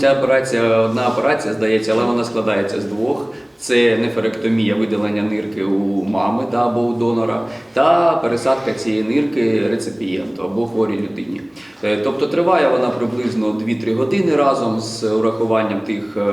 ця операція, одна операція, здається, але вона складається з двох. Це неферектомія, видалення нирки у мами да, або у донора, та пересадка цієї нирки реципієнту або хворій людині. Е, Тобто триває вона приблизно 2-3 години разом з урахуванням тих е,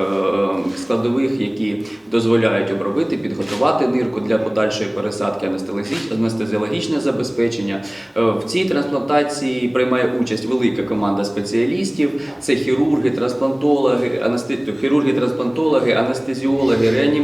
складових, які дозволяють обробити, підготувати нирку для подальшої пересадки анестезіологічне- забезпечення. Е, В цій трансплантації приймає участь велика команда спеціалістів. Це хірурги, трансплантологи, анесте... хірурги, трансплантологи, анестезіологи, реаніматологи,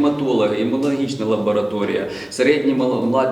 імунологічна лабораторія, середній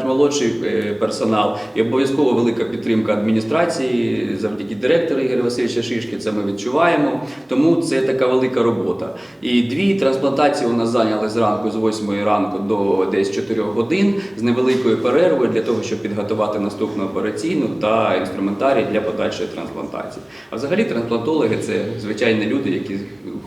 молодший е, персонал і обов'язково велика підтримка адміністрації завдяки директору Ігоря Васильовича Шишки. Це ми відчуваємо. Тому це така велика робота. І дві трансплантації у нас зайняли зранку з 8 ранку до десь 4 годин з невеликою перервою для того, щоб підготувати наступну операційну та інструментарій для подальшої трансплантації. А взагалі трансплантологи це звичайні люди, які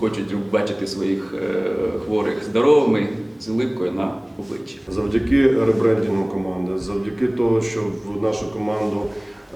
хочуть бачити своїх е, хворих здоровими з улипкою на обличчі. Завдяки ребрендінгу команди, завдяки того, що в нашу команду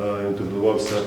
е, інтегрувався е,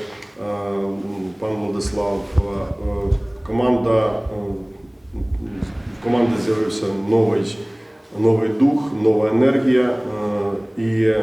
пан Владислав, е, команда, в команді з'явився новий, новий дух, нова енергія, і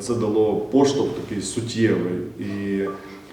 це дало поштовх такий суттєвий і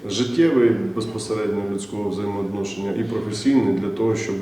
життєвий безпосередньо людського взаємоотношення і професійний для того, щоб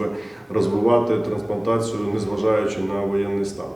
розвивати трансплантацію, незважаючи на воєнний стан.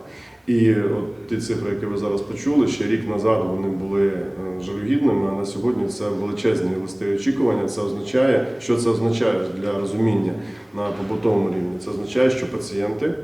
І от ті цифри, які ви зараз почули, ще рік назад вони були е, жалюгідними, а на сьогодні це величезні листи очікування. Це означає, що це означає для розуміння на побутовому рівні. Це означає, що пацієнти е,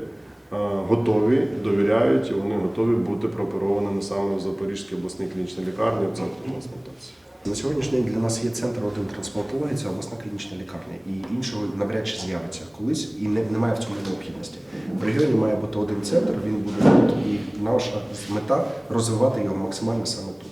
готові, довіряють і вони готові бути прооперованими саме в Запорізькій обласній клінічній лікарні в центрі трансплантації. На сьогоднішній день для нас є центр один трансплантології, це обласна клінічна лікарня, і іншого навряд чи з'явиться колись, і не, немає в цьому необхідності. В регіоні має бути один центр, він буде тут, і наша мета розвивати його максимально саме тут.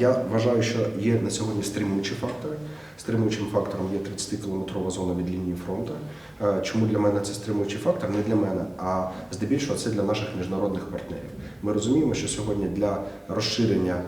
Я вважаю, що є на сьогодні стримуючі фактори. Стримуючим фактором є 30-кілометрова зона від лінії фронту. Чому для мене це стримуючий фактор? Не для мене, а здебільшого це для наших міжнародних партнерів. Ми розуміємо, що сьогодні для розширення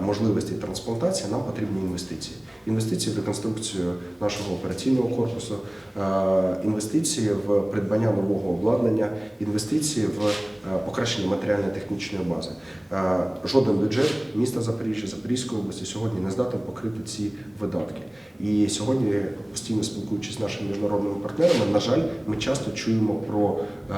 можливостей трансплантації нам потрібні інвестиції. Інвестиції в реконструкцію нашого операційного корпусу, е, інвестиції в придбання нового обладнання, інвестиції в е, покращення матеріально-технічної бази. Е, Жоден бюджет міста Запоріжжя, Запорізької області сьогодні не здатен покрити ці видатки. І сьогодні, постійно спілкуючись з нашими міжнародними партнерами, на жаль, ми часто чуємо про е,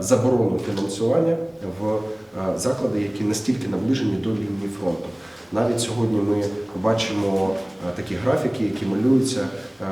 заборону фінансування в е, заклади, які настільки наближені до лінії фронту. Навіть сьогодні ми бачимо е, такі графіки, які малюються,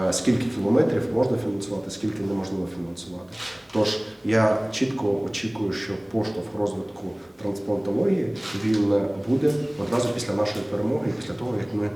е, скільки кілометрів можна фінансувати, скільки неможливо фінансувати. Тож я чітко очікую, що поштовх розвитку трансплантології він буде одразу після нашої перемоги, після того, як ми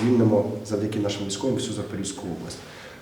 звільнимо завдяки нашим військовим всю Запорізьку область.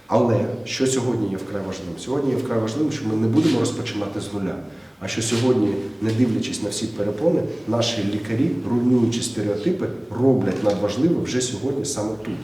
Але що сьогодні є вкрай важливим? Сьогодні є вкрай важливим, що ми не будемо розпочинати з нуля. А що сьогодні, не дивлячись на всі перепони, наші лікарі, руйнуючи стереотипи, роблять надважливе вже сьогодні саме тут.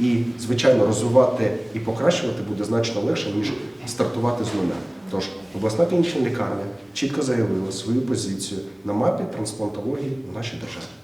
І, звичайно, розвивати і покращувати буде значно легше, ніж стартувати з нуля. Тож обласна клінічна лікарня чітко заявила свою позицію на мапі трансплантології в нашій державі.